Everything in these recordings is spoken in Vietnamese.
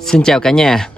Xin chào cả nhà.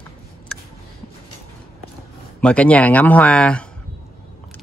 Mời cả nhà ngắm hoa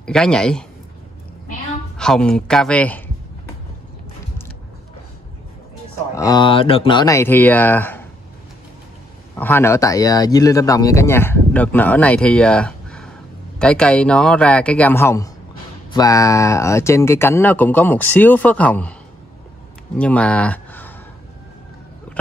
gái nhảy. Hồng KV à, ờ, Đợt nở này thì à, hoa nở tại à, Di Linh Lâm Đồng nha cả nhà. Đợt nở này thì à, cái cây nó ra cái gam hồng và ở trên cái cánh nó cũng có một xíu phớt hồng. Nhưng mà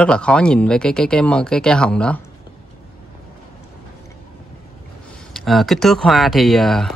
rất là khó nhìn với cái cái cái cái cái, cái hồng đó. À, kích thước hoa thì à,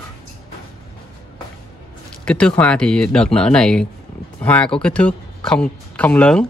kích thước hoa thì đợt nở này hoa có kích thước không không lớn.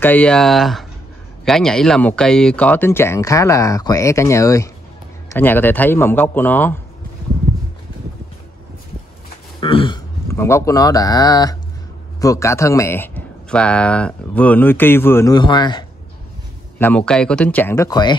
Cây uh, gái nhảy là một cây có tính trạng khá là khỏe cả nhà ơi. Cả nhà có thể thấy mầm gốc của nó. mầm gốc của nó đã vượt cả thân mẹ và vừa nuôi cây vừa nuôi hoa. Là một cây có tính trạng rất khỏe.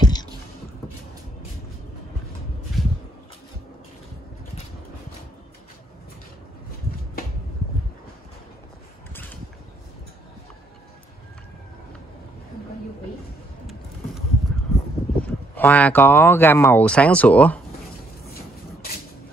Hoa có gam màu sáng sủa.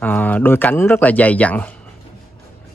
À, đôi cánh rất là dày dặn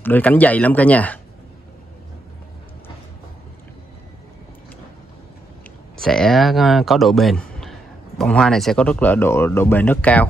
đôi cánh dày lắm cả nhà. Sẽ ờ, có độ bền. Bông hoa này sẽ có rất là độ độ bền rất cao.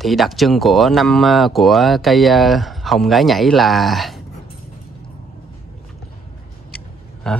Thì đặc trưng của năm ờ, của cây ờ, hồng gái nhảy là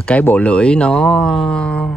cái bộ lưỡi nó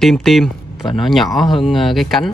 tim tim và nó nhỏ hơn cái cánh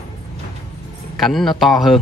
cánh nó to hơn.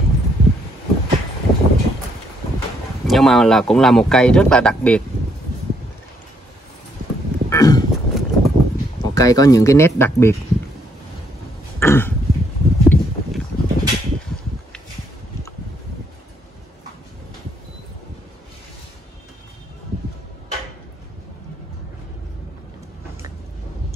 Nhưng mà là cũng là một cây rất là đặc biệt. Một cây có những cái nét đặc biệt.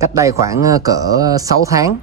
Cách đây khoảng ờ, cỡ 6 tháng,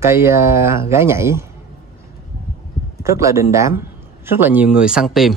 cây ờ, gái nhảy rất là đình đám rất là nhiều người săn tìm.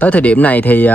Tới thời điểm này thì uh,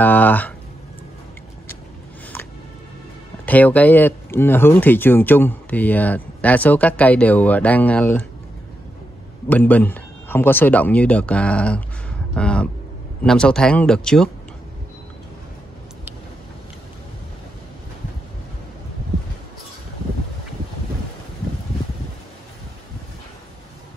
theo cái hướng thị trường chung thì uh, đa số các cây đều đang uh, bình bình không có sôi động như đợt năm uh, sáu tháng đợt trước.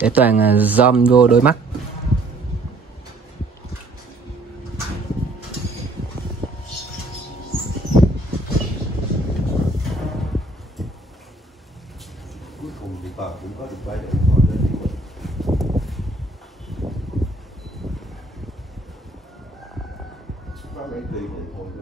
Để toàn à, zoom vô đôi mắt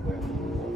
Thank you.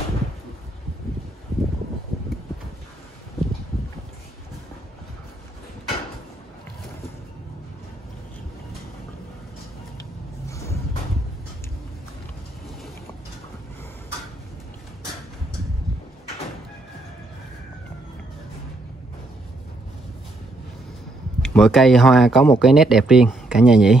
Mỗi cây hoa có một cái nét đẹp riêng cả nhà nhỉ?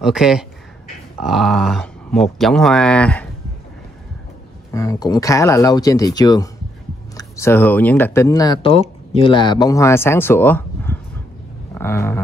Ok à, một giống hoa à, cũng khá là lâu trên thị trường. Sở hữu những đặc tính à, tốt như là bông hoa sáng sủa à,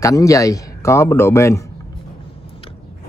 cánh dày có độ bền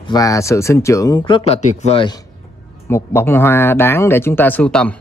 và sự sinh trưởng rất là tuyệt vời. Một bông hoa đáng để chúng ta sưu tầm.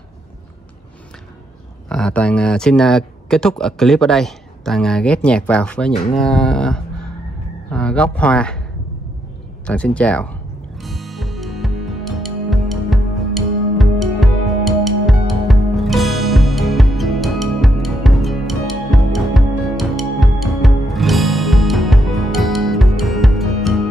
À, toàn à, xin à, kết thúc clip ở đây toàn à, ghép nhạc vào với những ờ, ờ, góc hoa. Toàn xin chào.